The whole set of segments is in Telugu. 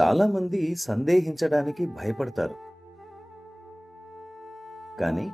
చాలామంది సందేహించడానికి భయపడతారు. కానీ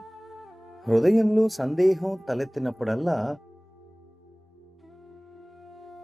హృదయంలో సందేహం తలెత్తినప్పుడల్లా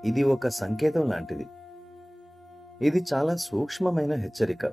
ఇది ఒక సంకేతం లాంటిది. ఇది చాలా సూక్ష్మమైన హెచ్చరిక.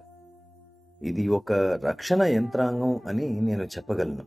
ఇది ఒక రక్షణ యంత్రాంగం అని నేను చెప్పగలను.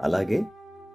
అలాగే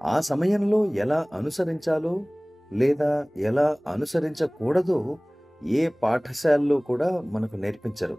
ఆ సమయంలో ఎలా అనుసరించాలో లేదా ఎలా అనుసరించకూడదో ఏ పాఠశాలలో కూడా మనకు నేర్పించరు.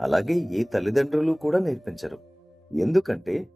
అలాగే ఏ తల్లిదండ్రులు కూడా నేర్పించరు. ఎందుకంటే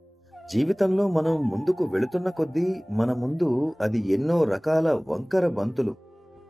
జీవితంలో మనం ముందుకు వెళుతున్న కొద్దీ మన ముందు అది ఎన్నో రకాల వంకర బంతులు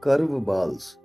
కరువు బాల్స్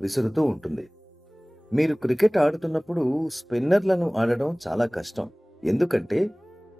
విసురుతూ ఉంటుంది. మీరు క్రికెట్ ఆడుతున్నప్పుడు స్పిన్నర్లను ఆడడం చాలా కష్టం. ఎందుకంటే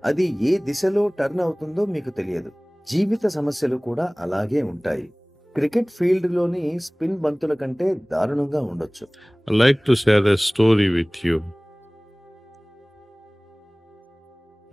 అది ఏ దిశలో టర్న్ అవుతుందో మీకు తెలియదు. జీవిత సమస్యలు కూడా అలాగే ఉంటాయి. క్రికెట్ ఫీల్డ్లోని స్పిన్ బంతుల కంటే దారుణంగా ఉండొచ్చు. Like to share a story with you.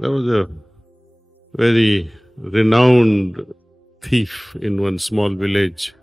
There was a very renowned thief in one small village.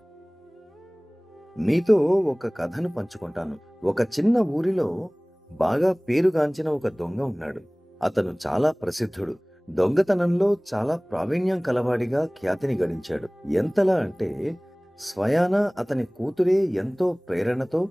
మీతో ఒక కథను పంచుకుంటాను. ఒక చిన్న ఊరిలో బాగా పేరుగాంచిన ఒక దొంగ ఉన్నాడు. అతను చాలా ప్రసిద్ధుడు. దొంగతనంలో చాలా ప్రావీణ్యం కలవాడిగా ఖ్యాతిని గడించాడు. ఎంతలా అంటే స్వయాన అతని కూతురే ఎంతో ప్రేరణతో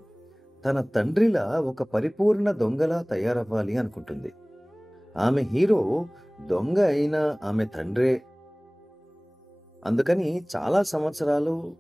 తన తండ్రిలా ఒక పరిపూర్ణ దొంగలా తయారవ్వాలి అనుకుంటుంది. ఆమె హీరో దొంగ అయిన ఆమె తండ్రే. అందుకని చాలా సంవత్సరాలు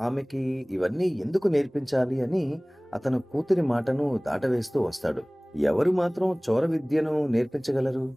ఆమెకి ఇవన్నీ ఎందుకు నేర్పించాలి అని అతను కూతురి మాటను దాటవేస్తూ వస్తాడు. ఎవరు మాత్రం చోర విద్యను నేర్పించగలరు?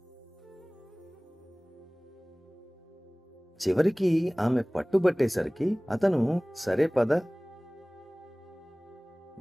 చివరికి ఆమె పట్టుబట్టేసరికి అతను సరే పద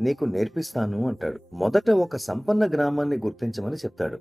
నీకు నేర్పిస్తాను అంటాడు. మొదట ఒక సంపన్న గ్రామాన్ని గుర్తించమని చెప్తాడు.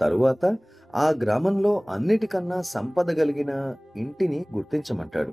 తరువాత ఆ గ్రామంలో అన్నిటికన్నా సంపద కలిగిన ఇంటిని గుర్తించమంటాడు.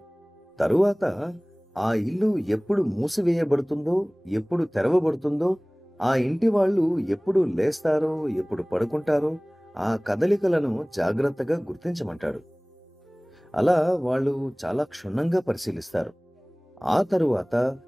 తరువాత ఆ ఇల్లు ఎప్పుడు మూసివేయబడుతుందో ఎప్పుడు తెరవబడుతుందో ఆ ఇంటి వాళ్ళు ఎప్పుడు లేస్తారో ఎప్పుడు పడుకుంటారో ఆ కదలికలను జాగ్రత్తగా గుర్తించమంటాడు. అలా వాళ్ళు చాలా క్షుణ్ణంగా పరిశీలిస్తారు. ఆ తరువాత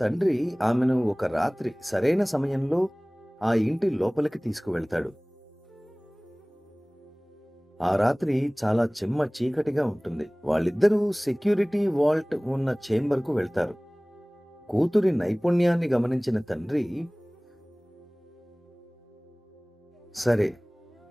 తండ్రి ఆమెను ఒక రాత్రి సరైన సమయంలో ఆ ఇంటి లోపలికి తీసుకువెళ్తాడు. ఆ రాత్రి చాలా చిమ్మ చీకటిగా ఉంటుంది. వాళ్ళిద్దరూ సెక్యూరిటీ వాల్ట్ ఉన్న చేంబర్కు వెళ్తారు. కూతురి నైపుణ్యాన్ని గమనించిన తండ్రి సరే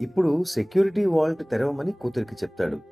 ఇప్పుడు సెక్యూరిటీ వాల్ట్ తెరవమని కూతురికి చెప్తాడు.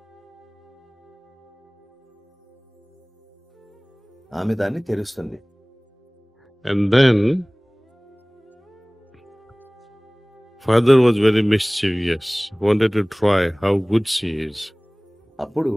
ఆమె దాన్ని తెరుస్తుంది then father was very mischievous, wanted to try how good she is. అప్పుడు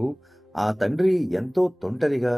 ఆ తండ్రి ఎంతో తొంటరిగా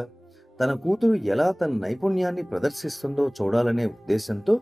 తన కూతురు ఎలా తన నైపుణ్యాన్ని ప్రదర్శిస్తుందో చూడాలనే ఉద్దేశంతో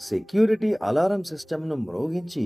సెక్యూరిటీ అలారం సిస్టమ్ను మ్రోగించి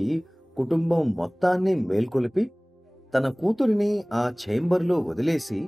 కుటుంబం మొత్తాన్ని మేల్కొలిపి తన కూతురిని ఆ ఛేంబర్లో వదిలేసి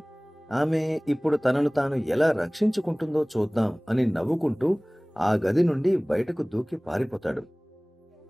ఆమె ఇప్పుడు తనను తాను ఎలా రక్షించుకుంటుందో చూద్దాం అని నవ్వుకుంటూ ఆ గది నుండి బయటకు దూకి పారిపోతాడు.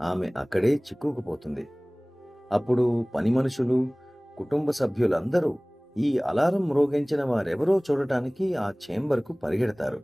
ఆమె అక్కడే చిక్కుకుపోతుంది. అప్పుడు పని మనుషులు కుటుంబ సభ్యులందరూ ఈ అలారం మ్రోగించిన వారెవరో చూడటానికి ఆ చేంబర్కు పరిగెడతారు.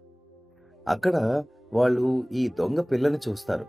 అక్కడ వాళ్ళు ఈ దొంగ పిల్లని చూస్తారు.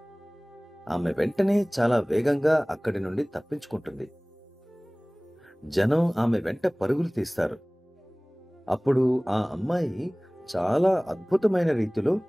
ఆమె వెంటనే చాలా వేగంగా అక్కడి నుండి తప్పించుకుంటుంది. జనం ఆమె వెంట పరుగులు తీస్తారు. అప్పుడు ఆ అమ్మాయి చాలా అద్భుతమైన రీతిలో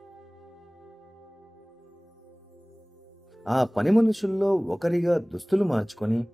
ఆ పని మనుషుల్లో ఒకరిగా దుస్తులు మార్చుకొని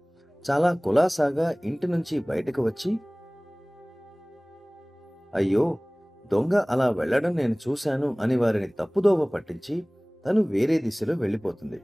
చాలా కులాసాగా ఇంటి నుంచి బయటకు వచ్చి అయ్యో దొంగ అలా వెళ్ళడం నేను చూశాను అని వారిని తప్పుదోవ పట్టించి తను వేరే దిశలో వెళ్ళిపోతుంది.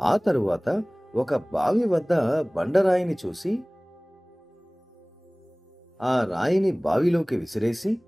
ఆ తరువాత ఒక బావి వద్ద బండరాయిని చూసి ఆ రాయిని బావిలోకి విసిరేసి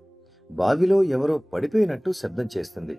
బావిలో ఎవరో పడిపోయినట్టు శబ్దం చేస్తుంది.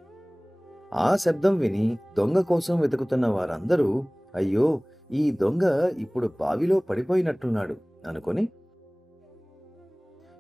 ఆ శబ్దం విని దొంగ కోసం వెతుకుతున్న వారందరూ అయ్యో ఈ దొంగ ఇప్పుడు బావిలో పడిపోయినట్టున్నాడు అనుకొని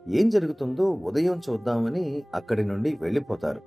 ఏం జరుగుతుందో ఉదయం చూద్దామని అక్కడి నుండి వెళ్ళిపోతారు.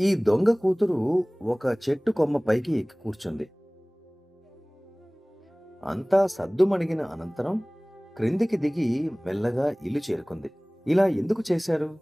ఈ దొంగ కూతురు ఒక చెట్టు కొమ్మ పైకి ఎక్కి కూర్చుంది. అంతా సద్దుమణిగిన అనంతరం క్రిందికి దిగి మెల్లగా ఇల్లు చేరుకుంది. ఇలా ఎందుకు చేశారు?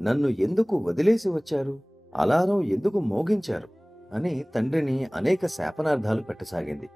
నన్ను ఎందుకు వదిలేసి వచ్చారు? అలారం ఎందుకు మోగించారు? అని తండ్రిని అనేక శాపనార్థాలు పెట్టసాగింది.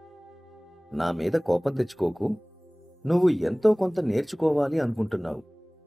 నా మీద కోపం తెచ్చుకోకు. నువ్వు ఎంతో కొంత నేర్చుకోవాలి అనుకుంటున్నావు.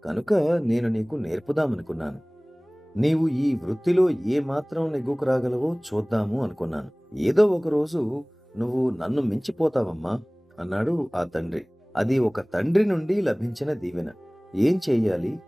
కనుక నేను నీకు నేర్పుదామనుకున్నాను. నీవు ఈ వృత్తిలో ఏ మాత్రం నెగ్గుకు రాగలవో చూద్దాము అనుకున్నాను. ఏదో ఒకరోజు నువ్వు నన్ను మించిపోతావమ్మా అన్నాడు ఆ తండ్రి. అది ఒక తండ్రి నుండి లభించిన దీవెన. ఏం చేయాలి?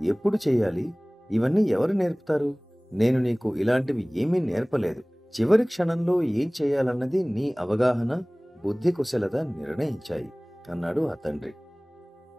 ఎప్పుడు చేయాలి? ఇవన్నీ ఎవరు నేర్పుతారు? నేను నీకు ఇలాంటివి ఏమీ నేర్పలేదు. చివరి క్షణంలో ఏం చేయాలన్నది నీ అవగాహన బుద్ధి కుశలత నిర్ణయించాయి అన్నాడు ఆ తండ్రి.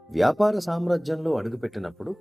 వ్యాపార సామ్రాజ్యంలో అడుగుపెట్టినప్పుడు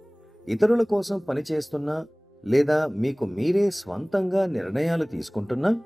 ఇతరుల కోసం పనిచేస్తున్నా లేదా మీకు మీరే స్వంతంగా నిర్ణయాలు తీసుకుంటున్నా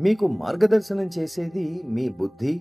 మీకు మార్గదర్శనం చేసేది మీ బుద్ధి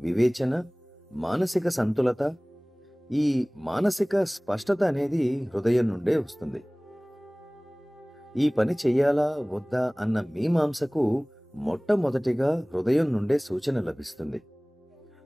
వివేచన మానసిక సంతులత ఈ మానసిక స్పష్టత అనేది హృదయం నుండే వస్తుంది. ఈ పని చెయ్యాలా వద్దా అన్న మీమాంసకు మొట్టమొదటిగా హృదయం నుండే సూచన లభిస్తుంది.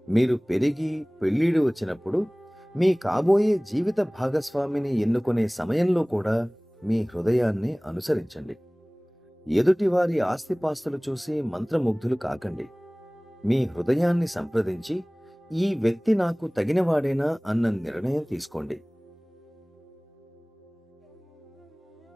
మీరు పెరిగి పెళ్ళిడు వచ్చినప్పుడు మీ కాబోయే జీవిత భాగస్వామిని ఎన్నుకునే సమయంలో కూడా మీ హృదయాన్ని అనుసరించండి. ఎదుటివారి ఆస్తిపాస్తులు చూసి మంత్రముగ్ధులు కాకండి. మీ హృదయాన్ని సంప్రదించి ఈ వ్యక్తి నాకు తగినవాడేనా అన్న నిర్ణయం తీసుకోండి.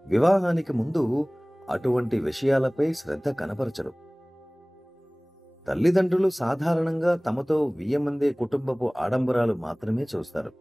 వివాహానికి ముందు అటువంటి విషయాలపై శ్రద్ధ కనపరచరు. తల్లిదండ్రులు సాధారణంగా తమతో వియ్యమందే కుటుంబపు ఆడంబరాలు మాత్రమే చూస్తారు.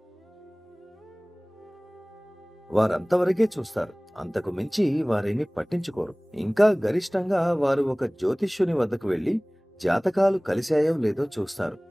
వారంతవరకే చూస్తారు. అంతకు మించి వారేమి పట్టించుకోరు. ఇంకా గరిష్టంగా వారు ఒక జ్యోతిష్యుని వద్దకు వెళ్ళి జాతకాలు కలిశాయో లేదో చూస్తారు.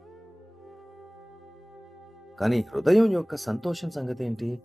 కానీ హృదయం యొక్క సంతోషం సంగతి ఏంటి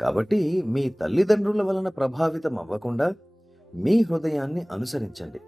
కాబట్టి మీ తల్లిదండ్రుల వలన ప్రభావితం అవ్వకుండా మీ హృదయాన్ని అనుసరించండి.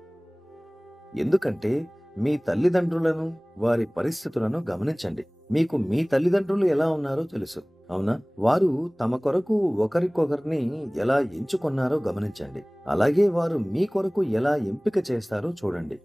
ఎందుకంటే మీ తల్లిదండ్రులను వారి పరిస్థితులను గమనించండి. మీకు మీ తల్లిదండ్రులు ఎలా ఉన్నారో తెలుసు. అవునా? వారు తమ కొరకు ఒకరికొకరిని ఎలా ఎంచుకున్నారో గమనించండి. అలాగే వారు మీ కొరకు ఎలా ఎంపిక చేస్తారో చూడండి.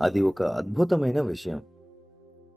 అది ఒక అద్భుతమైన విషయం.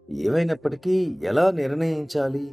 ఏమైనప్పటికీ ఎలా నిర్ణయించాలి?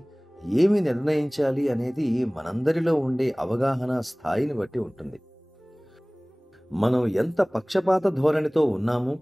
ఏమి నిర్ణయించాలి అనేది మనందరిలో ఉండే అవగాహన స్థాయిని బట్టి ఉంటుంది. మనం ఎంత పక్షపాత ధోరణితో ఉన్నాము?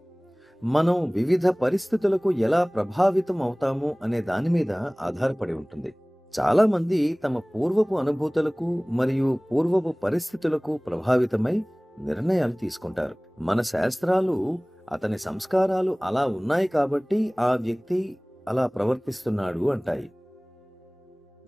మనం వివిధ పరిస్థితులకు ఎలా ప్రభావితం అవుతాము అనే దాని మీద ఆధారపడి ఉంటుంది. చాలామంది తమ పూర్వపు అనుభూతులకు మరియు పూర్వపు పరిస్థితులకు ప్రభావితమై నిర్ణయాలు తీసుకుంటారు. మన శాస్త్రాలు అతని సంస్కారాలు అలా ఉన్నాయి కాబట్టి ఆ వ్యక్తి అలా ప్రవర్తిస్తున్నాడు అంటాయి.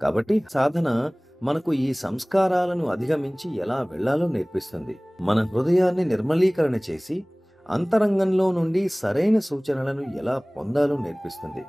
కాబట్టి సాధన మనకు ఈ సంస్కారాలను అధిగమించి ఎలా వెళ్ళాలో నేర్పిస్తుంది. మన హృదయాన్ని నిర్మలీకరణ చేసి అంతరంగంలో నుండి సరైన సూచనలను ఎలా పొందాలో నేర్పిస్తుంది.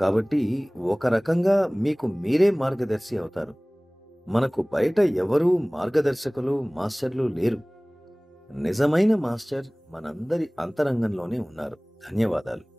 కాబట్టి ఒక రకంగా మీకు మీరే మార్గదర్శి అవుతారు. మనకు బయట ఎవరూ మార్గదర్శకులు మాస్టర్లు లేరు. నిజమైన మాస్టర్ మనందరి అంతరంగంలోనే ఉన్నారు. ధన్యవాదాలు.